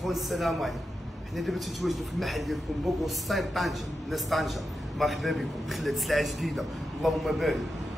اخوان السلام عليكم. حنا دابا تنتواجدوا في المحل ديالكم بوكو ستايل طنجة ناس طنجة. مرحبا بكم. دخلت سلعة جديدة. اللهم بارك.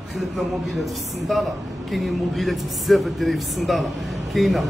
دخلتنا موديلات في الصندالة. كاينين موديلات بزاف الدراري في الصندالة. كاينة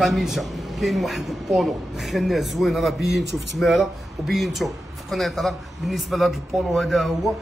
قميشه كاين واحد البولو. دخلناه زوين راه بينتو في تمارة وبينتو في قنيطرة. بالنسبة لهذا البولو هذا هو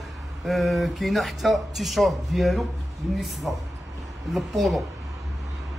آه كاينة حتى تيشورت ديالو بالنسبة للبولو.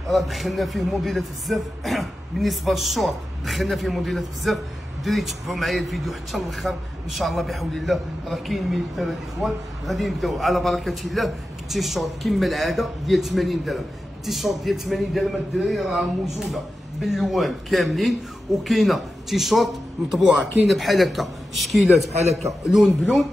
راه دخلنا فيه موديلات بزاف. بالنسبة للشورت دخلنا فيه موديلات بزاف. الدراري تبعوا معايا الفيديو حتى الآخر إن شاء الله بحول الله. راه كاين militaire الاخوان غادي نبداو. على بركة الله التيشورت كما العادة ديال 80 درهم. التيشورت ديال 80 درهم الدراري راه موجودة باللوان كاملين. وكاينة تيشورت مطبوعة كاينة بحال هكا شكيلات بحال هكا لون بلون.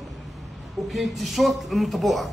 وكاين تيشورت المطبوعه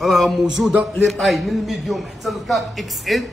راه موجودة les tailles من ال medium حتى ال quatre XL.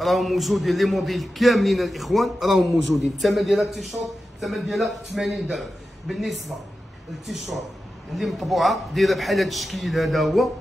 راهم موجودين les modèles كاملين الإخوان. راهم موجودين. الثمن ديال التيشورت الثمن ديالها 80 درهم. بالنسبة للتيشورت اللي مطبوعة دايرة بحال هذا الشكل هذا هو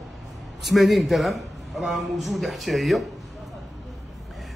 80 درهم. راه موجودة حتى هي.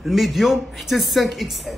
ال medium حتى 5 XL.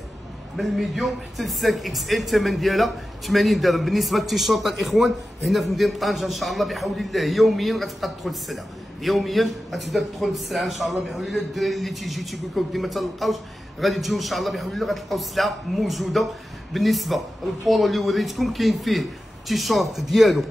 من ال medium حتى 5 XL الثمن ديالها 80 درهم. بالنسبة للتيشورت الإخوان هنا في مدينة طنجة إن شاء الله بحول الله يوميا غتبقى تدخل السلعه يوميا. غتبدا تدخل بالسلعه إن شاء الله بحول الله الدراري اللي تيجي تيقول لكم ودي ما تلقاوش. غادي تجيو إن شاء الله بحول الله غتلقاو السلعة موجودة. بالنسبة للبولو اللي وريتكم كاين فيه تيشورت ديالو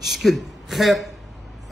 شكل خير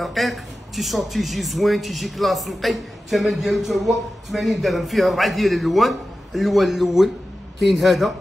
رقيق. تيشورت تيجي زوين تيجي classe نقي. الثمن ديالو حتى هو 80 درهم فيه اربعه ديال الالوان اللون الأول كاين هذا.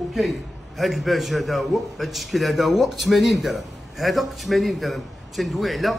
وكاين هذا الباج هذا هو هذا الشكل هذا هو 80 درهم. هذا 80 درهم. تندوي على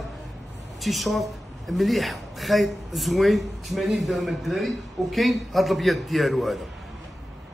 تيشورت مليح خيط زوين 80 درهم الدراري وكاين هذا الابيض ديالو هذا.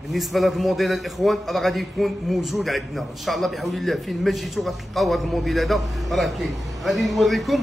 بالنسبة لهذا الموديل الاخوان راه غادي يكون موجود عندنا. إن شاء الله بحول الله فين ما جيتو غتلقاو هذا الموديل هذا. راه كاين. غادي نوريكم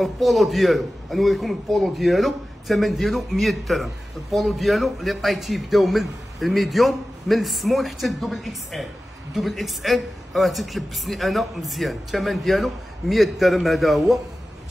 البولو ديالو. غنوريكم البولو ديالو. الثمن ديالو 100 درهم. البولو ديالو les tailles تيبداو من ال medium من السمول حتى ال double XL. ال double XL راه تتلبسني أنا مزيان. الثمن ديالو 100 درهم هذا هو.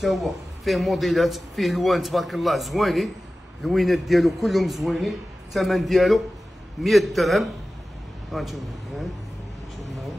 حتى هو فيه موديلات فيه الوان تبارك الله زوينين. الوينات ديالو كلهم زوينين. الثمن ديالو 100 درهم. غنشوف شوف معايا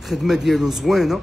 الخدمة ديالو زوينة.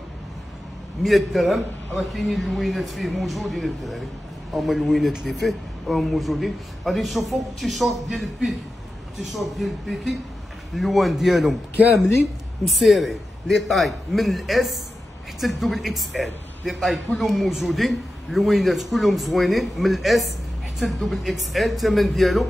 100 درهم. راه كاينين اللوينات فيه موجودين الدراري. هما اللوينات اللي فيه راهم موجودين. غادي نشوفوا التيشورت ديال ال piqué التيشورت ديال ال piqué اللوان ديالهم كاملين مسيرين. les tailles من ال S حتى ال double XL. les tailles كلهم موجودين اللوينات كلهم زوينين من ال S حتى ال double XL الثمن ديالو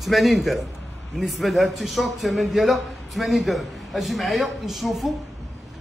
80 درهم. بالنسبة لهذا التيشورت الثمن ديالها 80 درهم. أجي معايا نشوفوا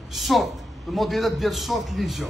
الشورت الموديلات ديال الشورت اللي جاو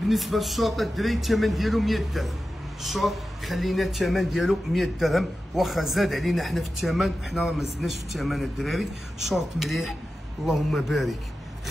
بالنسبة للشورت الدري الثمن ديالو 100 درهم. الشورت خلينا الثمن ديالو 100 درهم واخا زاد علينا حنا في الثمن حنا راه ما زدناش في الثمن الدراري. شورت مليح اللهم بارك.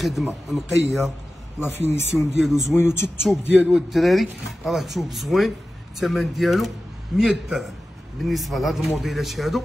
خدمة نقية la finition ديالو زوين والتوب ديالو الدراري راه توب زوين. الثمن ديالو 100 درهم. بالنسبة لهاد الموديلات هادو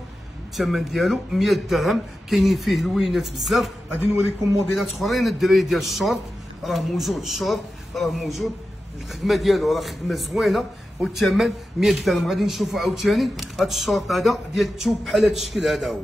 الثمن ديالو 100 درهم. كاينين فيه لوينات بزاف. غادي نوريكم موديلات أخرين. الدراري ديال الشورت راه موجود. الشورت راه موجود. الخدمة ديالو راه خدمة زوينة والثمن 100 درهم. غادي نشوفوا عاوتاني هذا الشورت هذا ديال التوب بحال هذا الشكل هذا هو.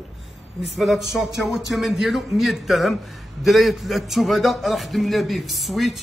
بالنسبة لهذا الشورت هو الثمن ديالو 100 درهم. الدراري التوب هذا راه خدمنا به في ال sweat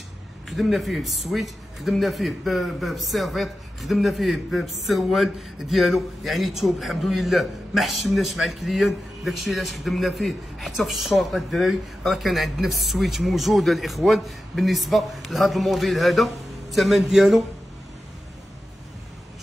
خدمنا فيه في ال sweat خدمنا فيه بال survêt خدمنا فيه بالسروال ديالو. يعني توب الحمد لله ما حشمناش مع ال client. داكشي علاش خدمنا فيه. حتى في الشورت الدراري راه كان عندنا في ال sweat موجودة الإخوان. بالنسبة لهذا الموديل هذا الثمن ديالو.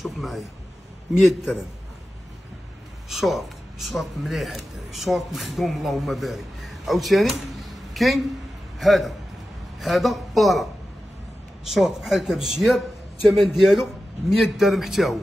شوف معايا. 100 درهم. شورت شورت مليح الدراري. شورت مخدوم اللهم بارك. عاوتاني كاين هذا. هذا بارا. شورت بحال هكا بالجياب. الثمن ديالو 100 درهم حتى هو.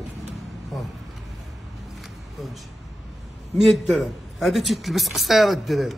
100 درهم. هذا تيتلبس قصيرة الدراري.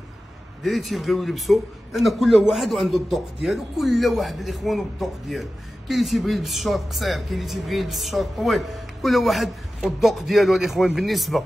الدراري تيبغيو يلبسوا لأن كل واحد وعنده الذوق ديالو. كل واحد الإخوان والذوق ديالو. كاين اللي تيبغي يلبس شورت قصير كاين اللي تيبغي يلبس شورت طويل. كل واحد والذوق ديالو الإخوان بالنسبة.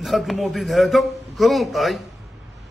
لهذا الموديل هذا grande taille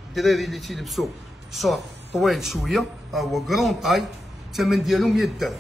الدراري اللي تيلبسوا شورت طويل شوية ها هو grande taille الثمن ديالو 100 درهم.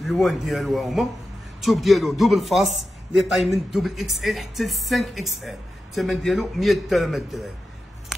الالوان ديالو هما. التوب ديالو double face les tailles من double XL حتى ل 5 XL الثمن ديالو 100 درهم الدراري.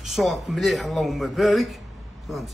شورت مليح اللهم بارك. فهمت؟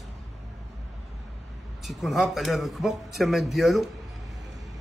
تيكون هابط على الركبه الثمن ديالو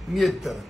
100 درهم.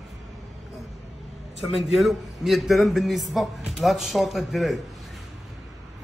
الثمن ديالو 100 درهم بالنسبة لهاد الشورت الدراري.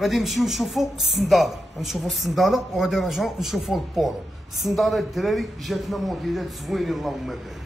غادي نمشيو نشوفو الصندالة. غنشوفو الصندالة وغادي نرجعو نشوفو البولو الصندالة الدراري جاتنا موديلات زوينين اللهم بارك.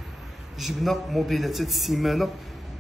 جبنا موديلات هاد السيمانة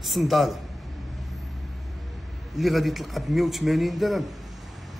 صندالة. اللي غادي تلقى ب 180 درهم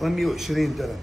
راه 120 درهم.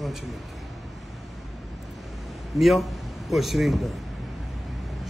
هانتوما 120 درهم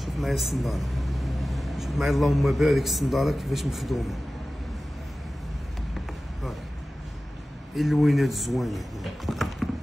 شوف معايا الصندالة. شوف معايا اللهم بارك الصندالة كيفاش مخدومة هاك. اللوينات الزوينة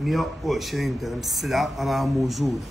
120 درهم. السلعة راه موجودة.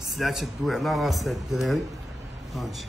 السلعة تدوي على راسها الدراري. هانشي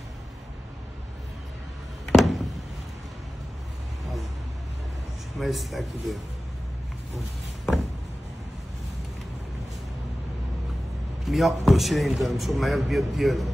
ما معايا السلعة 120 درهم شوف معايا البيض ديالها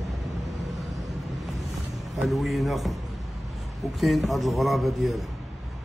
الوين اخر وكاين هاد الغرابه ديالها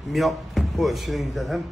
120 درهم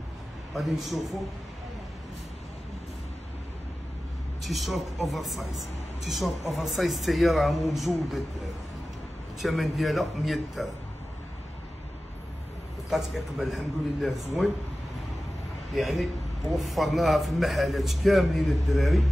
غادي نشوفو تيشيرت oversize تيشيرت oversize تاهي راه موجوده الثمن ديالها 100 درهم لقات اقبال الحمد لله زوين يعني وفرناها في المحلات كاملين الدراري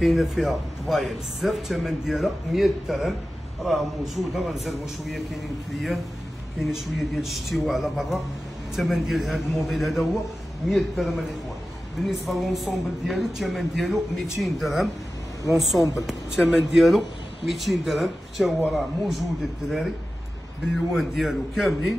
كاينة فيها طبايع بزاف الثمن ديالها 100 درهم راه موجودة غنزربوا شوية. كاينين clients كاينة شوية ديال الشتيوة على برا. الثمن ديال هذا الموديل هذا هو 100 درهم الاخوان بالنسبة ل l'ensemble ديالو الثمن ديالو 200 درهم. l'ensemble الثمن ديالو 200 درهم. حتى هو راه موجود الدراري باللوان ديالو كاملين.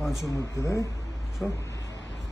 هانتوما الدراري. شوف.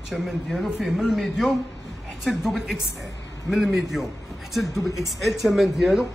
الثمن ديالو فيه من ال medium حتى ال double XL من ال medium حتى ال double XL الثمن ديالو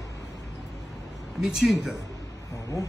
200 درهم.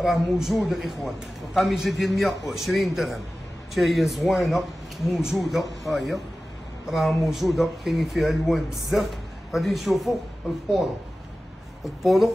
راه موجوده الاخوان القميجة ديال 120 درهم. حتى هي زوينة موجودة. ها هي. راه موجودة. كاينين فيها ألوان بزاف. غادي نشوفوا البولو. البولو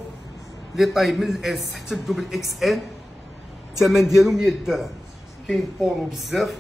les tailles من ال S حتى ال double XL. الثمن ديالو 100 درهم. كاين بولو بزاف.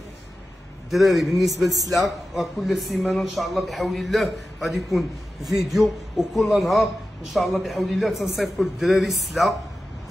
الدراري بالنسبة للسلعة راه كل سيمانة إن شاء الله بحول الله غادي يكون فيديو وكل نهار إن شاء الله بحول الله تنصيفطوا للدراري السلعة.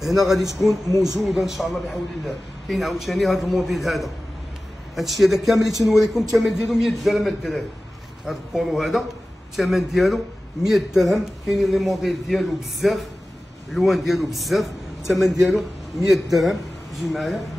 هنا غادي تكون موجودة إن شاء الله بحول الله. كاين عاوتاني هذا الموديل هذا. هادشي هذا كامل اللي تنوريكم الثمن ديالو 100 درهم الدراري. هذا البولو هذا الثمن ديالو 100 درهم. كاينين les modèles ديالو بزاف ألوان ديالو بزاف الثمن ديالو 100 درهم. جي معايا.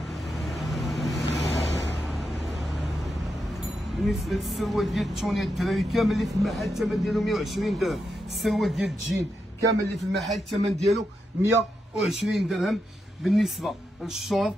بالنسبة للسروال ديال التوني الدراري كامل اللي في المحل الثمن ديالو 120 درهم. السروال ديال الجين كامل اللي في المحل الثمن ديالو 120 درهم. بالنسبة للشورت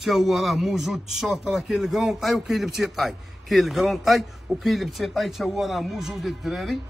حتى هو راه موجود. الشورت راه كاين ال grande taille وكاين ال petite taille. كاين ال grande taille وكاين ال petite taille. حتى هو راه موجود الدراري.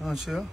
ها شوف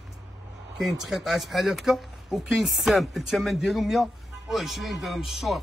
كاين تخيطات بحال هكا وكاين ال simple الثمن ديالو 120 درهم. الشورت.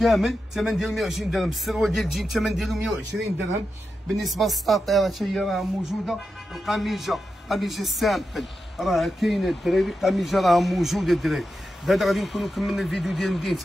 كامل الثمن ديالو 120 درهم. السروال ديال الجين الثمن ديالو 120 درهم. بالنسبة للسطاطيره حتى هي راه موجودة. القميجة قميجة simple راه كاينة الدراري. قميجه راه موجودة الدراري. بهذا غادي نكونوا كملنا الفيديو ديال مدينة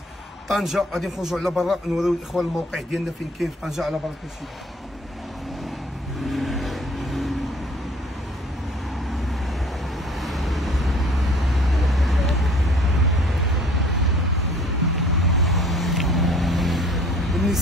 طنجة. غادي نخرجوا على برا نوريو الإخوان الموقع ديالنا فين كاين في طنجة على بركه الله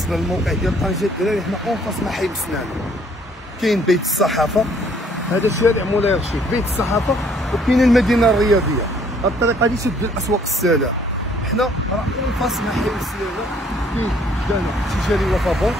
بالنسبة للموقع ديال طنجة الدراري حنا en face مع حي سنان كاين بيت الصحافة. هذا شارع مولاي رشيد. بيت الصحافة وكاين المدينة الرياضية. هاد الطريق هادي تشد الأسواق الساده حنا راه en face مع حي سنان كاين دانا تجاري وفابون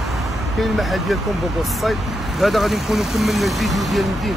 كاين المحل ديالكم بابا الصيد هذا غادي نكونوا كملنا الفيديو ديال مدينة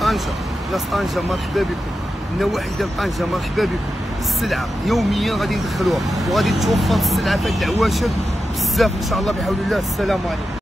طنجة. ناس طنجة مرحبا بكم. النواحي ديال طنجة مرحبا بكم. السلعة يوميا غادي ندخلوها. وغادي توفر السلعة في هاد العواشر بزاف إن شاء الله بحول الله. السلام عليكم.